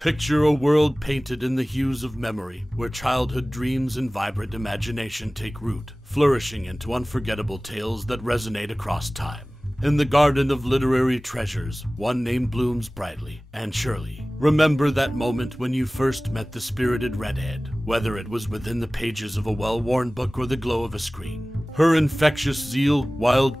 Picture a world painted in the hues of memory, where childhood dreams and vibrant imagination take root, flourishing into unforgettable tales that resonate across time. In the garden of literary treasures, one name blooms brightly, Anne Shirley. Remember that moment when you first met the spirited redhead, whether it was within the pages of a well-worn book or the glow of a screen. Her infectious zeal, wild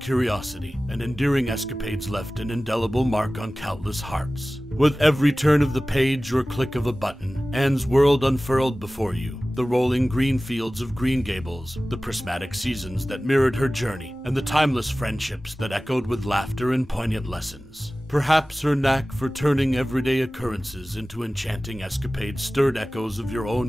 curiosity, and endearing escapades left an indelible mark on countless hearts. With every turn of the page or click of a button, Anne's world unfurled before you, the rolling green fields of Green Gables, the prismatic seasons that mirrored her journey, and the timeless friendships that echoed with laughter and poignant lessons. Perhaps her knack for turning everyday occurrences into enchanting escapades stirred echoes of your own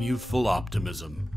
youthful optimism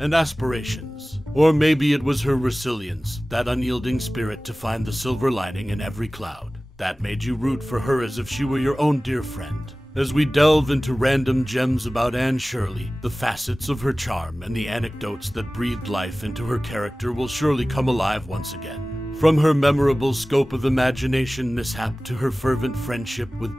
and aspirations. Or maybe it was her resilience, that unyielding spirit to find the silver lining in every cloud, that made you root for her as if she were your own dear friend. As we delve into random gems about Anne Shirley, the facets of her charm and the anecdotes that breathed life into her character will surely come alive once again. From her memorable scope of imagination mishap to her fervent friendship with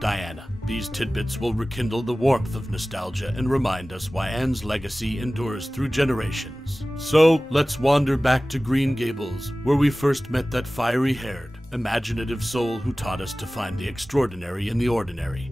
Diana, these tidbits will rekindle the warmth of nostalgia and remind us why Anne's legacy endures through generations. So, let's wander back to Green Gables, where we first met that fiery haired, imaginative soul who taught us to find the extraordinary in the ordinary,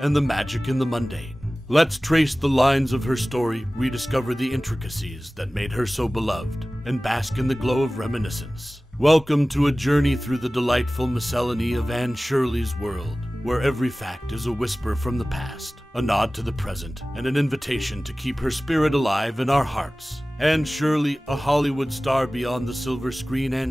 and the magic in the mundane. Let's trace the lines of her story, rediscover the intricacies that made her so beloved, and bask in the glow of reminiscence. Welcome to a journey through the delightful miscellany of Anne Shirley's world, where every fact is a whisper from the past, a nod to the present, and an invitation to keep her spirit alive in our hearts. Anne Shirley, a Hollywood star beyond the silver screen, Anne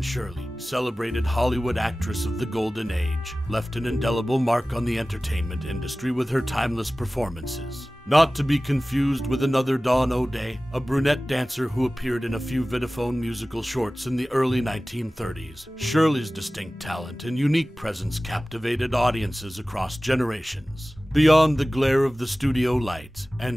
Shirley, celebrated Hollywood actress of the golden age, left an indelible mark on the entertainment industry with her timeless performances. Not to be confused with another Dawn O'Day, a brunette dancer who appeared in a few Vitaphone musical shorts in the early 1930s. Shirley's distinct talent and unique presence captivated audiences across generations. Beyond the glare of the studio lights, Anne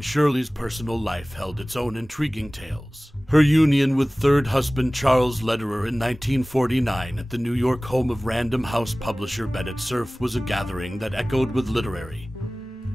Shirley's personal life held its own intriguing tales. Her union with third husband Charles Lederer in 1949 at the New York home of Random House publisher Bennett Cerf was a gathering that echoed with literary,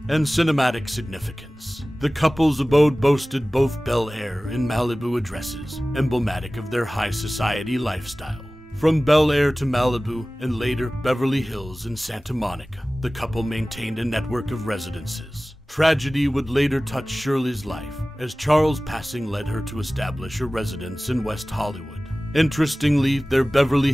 and cinematic significance. The couple's abode boasted both Bel Air and Malibu addresses, emblematic of their high society lifestyle. From Bel Air to Malibu and later Beverly Hills and Santa Monica, the couple maintained a network of residences. Tragedy would later touch Shirley's life, as Charles' passing led her to establish a residence in West Hollywood. Interestingly, their Beverly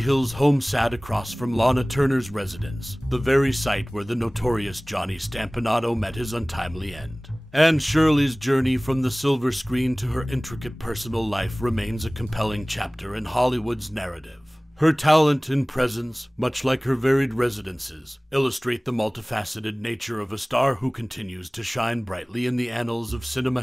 Hills home sat across from Lana Turner's residence, the very site where the notorious Johnny Stompanato met his untimely end. Anne Shirley's journey from the silver screen to her intricate personal life remains a compelling chapter in Hollywood's narrative. Her talent and presence, much like her varied residences, illustrate the multifaceted nature of a star who continues to shine brightly in the annals of cinema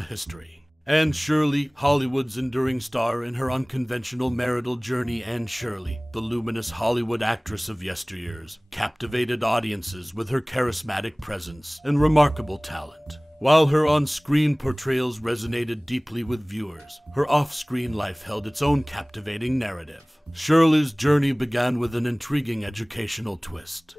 history. Anne Shirley, Hollywood's enduring star in her unconventional marital journey, Anne Shirley, the luminous Hollywood actress of yesteryears, captivated audiences with her charismatic presence and remarkable talent. While her on screen portrayals resonated deeply with viewers, her off screen life held its own captivating narrative. Shirley's journey began with an intriguing educational twist.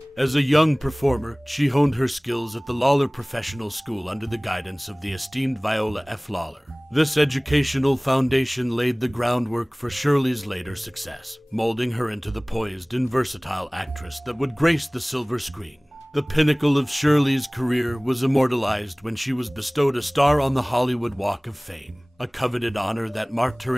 As a young performer, she honed her skills at the Lawler Professional School under the guidance of the esteemed Viola F. Lawler. This educational foundation laid the groundwork for Shirley's later success, molding her into the poised and versatile actress that would grace the silver screen. The pinnacle of Shirley's career was immortalized when she was bestowed a star on the Hollywood Walk of Fame, a coveted honor that marked her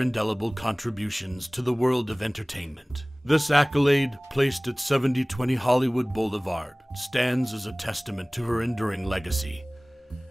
indelible contributions to the world of entertainment. This accolade, placed at 7020 Hollywood Boulevard, stands as a testament to her enduring legacy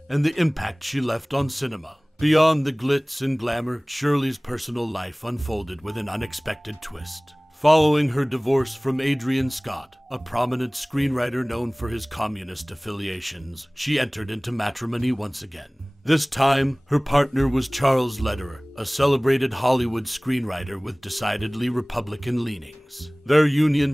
and the impact she left on cinema. Beyond the glitz and glamour, Shirley's personal life unfolded with an unexpected twist. Following her divorce from Adrian Scott, a prominent screenwriter known for his communist affiliations, she entered into matrimony once again. This time, her partner was Charles Lederer, a celebrated Hollywood screenwriter with decidedly Republican leanings. Their union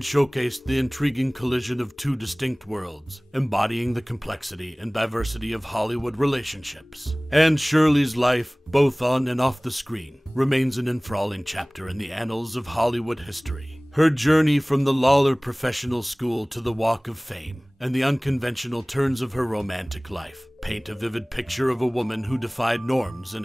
showcased the intriguing collision of two distinct worlds, embodying the complexity and diversity of Hollywood relationships. Anne Shirley's life, both on and off the screen, remains an enthralling chapter in the annals of Hollywood history. Her journey from the Lawler Professional School to the Walk of Fame, and the unconventional turns of her romantic life, paint a vivid picture of a woman who defied norms and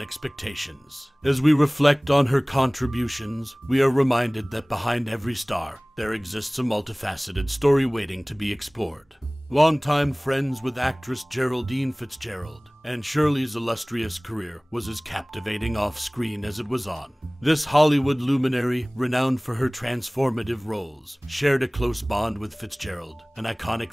expectations. As we reflect on her contributions, we are reminded that behind every star, there exists a multifaceted story waiting to be explored. Longtime friends with actress Geraldine Fitzgerald, Anne Shirley's illustrious career was as captivating off screen as it was on. This Hollywood luminary, renowned for her transformative roles, shared a close bond with Fitzgerald, an iconic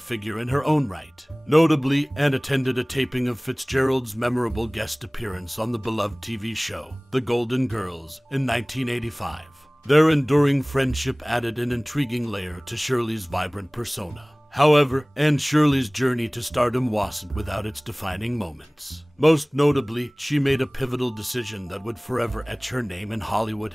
figure in her own right. Notably, Anne attended a taping of Fitzgerald's memorable guest appearance on the beloved TV show, The Golden Girls, in 1985. Their enduring friendship added an intriguing layer to Shirley's vibrant persona. However, Anne Shirley's journey to stardom wasn't without its defining moments. Most notably, she made a pivotal decision that would forever etch her name in Hollywood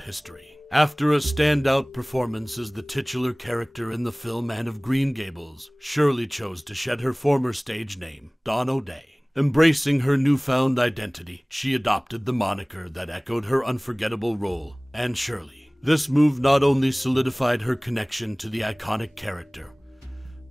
history. After a standout performance as the titular character in the film Anne of Green Gables, Shirley chose to shed her former stage name, Dawn O'Day. Embracing her newfound identity, she adopted the moniker that echoed her unforgettable role, Anne Shirley. This move not only solidified her connection to the iconic character,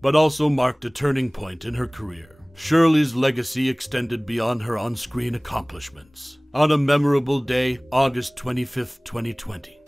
but also marked a turning point in her career. Shirley's legacy extended beyond her on screen accomplishments. On a memorable day, August 25, 2020,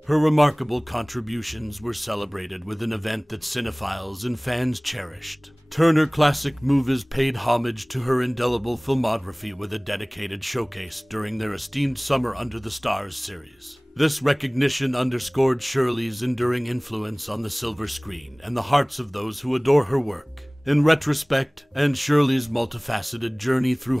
her remarkable contributions were celebrated with an event that cinephiles and fans cherished. Turner Classic Movies paid homage to her indelible filmography with a dedicated showcase during their esteemed Summer Under the Stars series. This recognition underscored Shirley's enduring influence on the silver screen and the hearts of those who adore her work. In retrospect, Anne Shirley's multifaceted journey through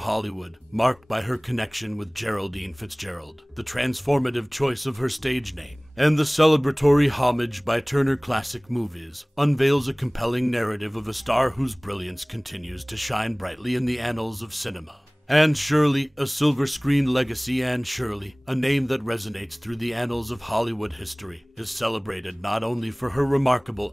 Hollywood, marked by her connection with Geraldine Fitzgerald, the transformative choice of her stage name, and the celebratory homage by Turner Classic Movies, unveils a compelling narrative of a star whose brilliance continues to shine brightly in the annals of cinema. Anne Shirley, a silver screen legacy Anne Shirley, a name that resonates through the annals of Hollywood history, is celebrated not only for her remarkable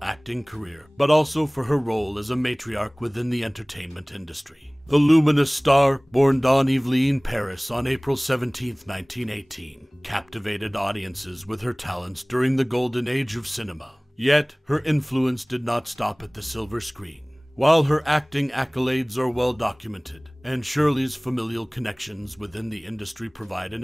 acting career, but also for her role as a matriarch within the entertainment industry. The luminous star, born Dawn Evelyeen Paris on April 17, 1918, captivated audiences with her talents during the golden age of cinema. Yet, her influence did not stop at the silver screen. While her acting accolades are well documented, Anne Shirley's familial connections within the industry provide an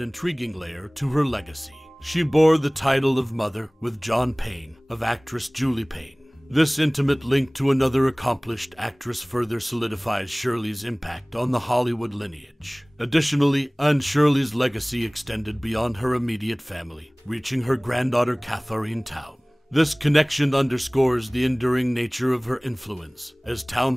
intriguing layer to her legacy. She bore the title of mother with John Payne, of actress Julie Payne. This intimate link to another accomplished actress further solidifies Shirley's impact on the Hollywood lineage. Additionally, Anne Shirley's legacy extended beyond her immediate family, reaching her granddaughter Katharine Towne. This connection underscores the enduring nature of her influence, as Towne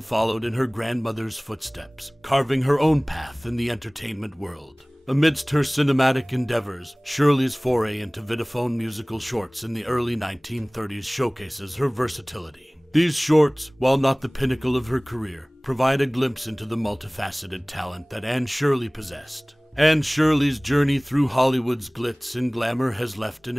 followed in her grandmother's footsteps, carving her own path in the entertainment world. Amidst her cinematic endeavors, Shirley's foray into Vitaphone musical shorts in the early 1930s showcases her versatility. These shorts, while not the pinnacle of her career, provide a glimpse into the multifaceted talent that Anne Shirley possessed. Anne Shirley's journey through Hollywood's glitz and glamour has left an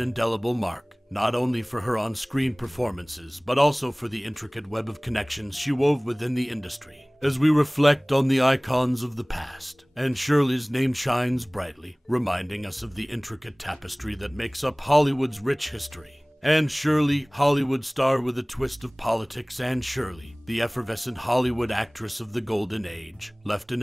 indelible mark not only for her on screen performances, but also for the intricate web of connections she wove within the industry. As we reflect on the icons of the past, Anne Shirley's name shines brightly, reminding us of the intricate tapestry that makes up Hollywood's rich history. Anne Shirley, Hollywood star with a twist of politics, Anne Shirley, the effervescent Hollywood actress of the Golden Age, left an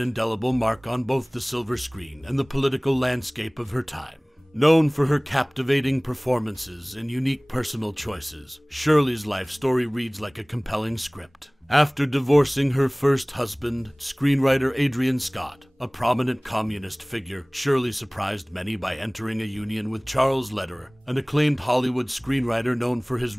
indelible mark on both the silver screen and the political landscape of her time. Known for her captivating performances and unique personal choices, Shirley's life story reads like a compelling script. After divorcing her first husband, screenwriter Adrian Scott, a prominent communist figure, Shirley surprised many by entering a union with Charles Lederer, an acclaimed Hollywood screenwriter known for his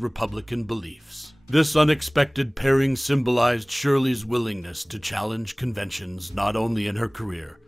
Republican beliefs. This unexpected pairing symbolized Shirley's willingness to challenge conventions not only in her career,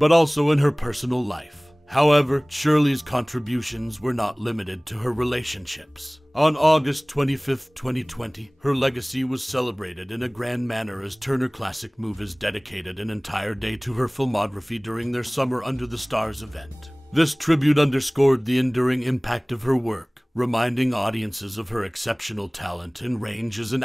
but also in her personal life. However, Shirley's contributions were not limited to her relationships. On August 25, 2020, her legacy was celebrated in a grand manner as Turner Classic Movies dedicated an entire day to her filmography during their Summer Under the Stars event. This tribute underscored the enduring impact of her work, reminding audiences of her exceptional talent and range as an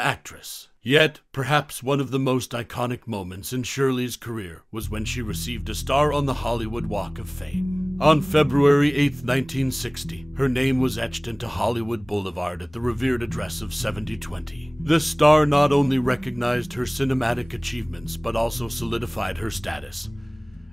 actress. Yet, perhaps one of the most iconic moments in Shirley's career was when she received a star on the Hollywood Walk of Fame. On February 8, 1960, her name was etched into Hollywood Boulevard at the revered address of 7020. This star not only recognized her cinematic achievements, but also solidified her status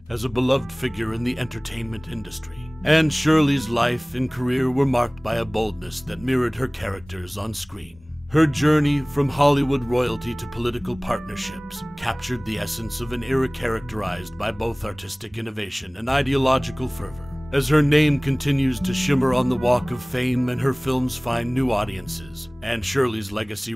as a beloved figure in the entertainment industry. Anne Shirley's life and career were marked by a boldness that mirrored her characters on screen. Her journey from Hollywood royalty to political partnerships captured the essence of an era characterized by both artistic innovation and ideological fervor. As her name continues to shimmer on the Walk of Fame and her films find new audiences, Anne Shirley's legacy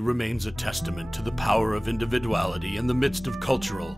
remains a testament to the power of individuality in the midst of cultural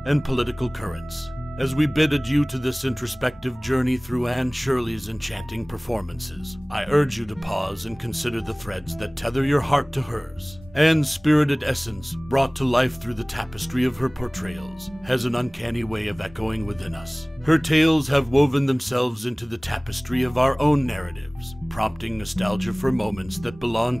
and political currents. As we bid adieu to this introspective journey through Anne Shirley's enchanting performances, I urge you to pause and consider the threads that tether your heart to hers. Anne's spirited essence, brought to life through the tapestry of her portrayals, has an uncanny way of echoing within us. Her tales have woven themselves into the tapestry of our own narratives, prompting nostalgia for moments that belong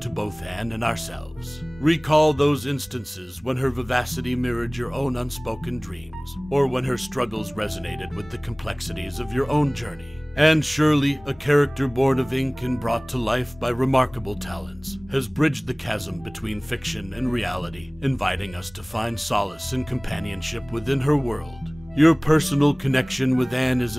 to both Anne and ourselves. Recall those instances when her vivacity mirrored your own unspoken dreams, or when her struggles resonated with the complexities of your own journey. Anne Shirley, a character born of ink and brought to life by remarkable talents, has bridged the chasm between fiction and reality, inviting us to find solace and companionship within her world. Your personal connection with Anne is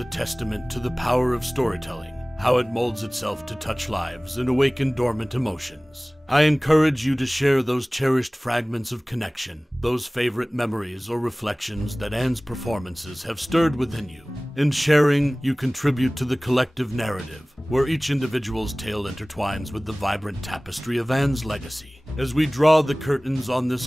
a testament to the power of storytelling, how it molds itself to touch lives and awaken dormant emotions. I encourage you to share those cherished fragments of connection, those favorite memories or reflections that Anne's performances have stirred within you. In sharing, you contribute to the collective narrative, where each individual's tale intertwines with the vibrant tapestry of Anne's legacy. As we draw the curtains on this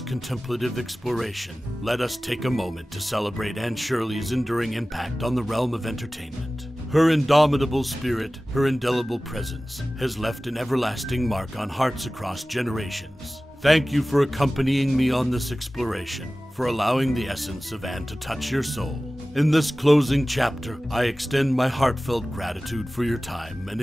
contemplative exploration, let us take a moment to celebrate Anne Shirley's enduring impact on the realm of entertainment. Her indomitable spirit, her indelible presence, has left an everlasting mark on hearts across generations. Thank you for accompanying me on this exploration, for allowing the essence of Anne to touch your soul. In this closing chapter, I extend my heartfelt gratitude for your time and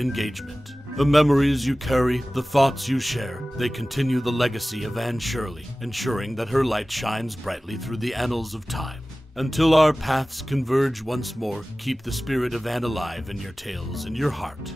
engagement. The memories you carry, the thoughts you share, they continue the legacy of Anne Shirley, ensuring that her light shines brightly through the annals of time. Until our paths converge once more, keep the spirit of Anne alive in your tales and your heart.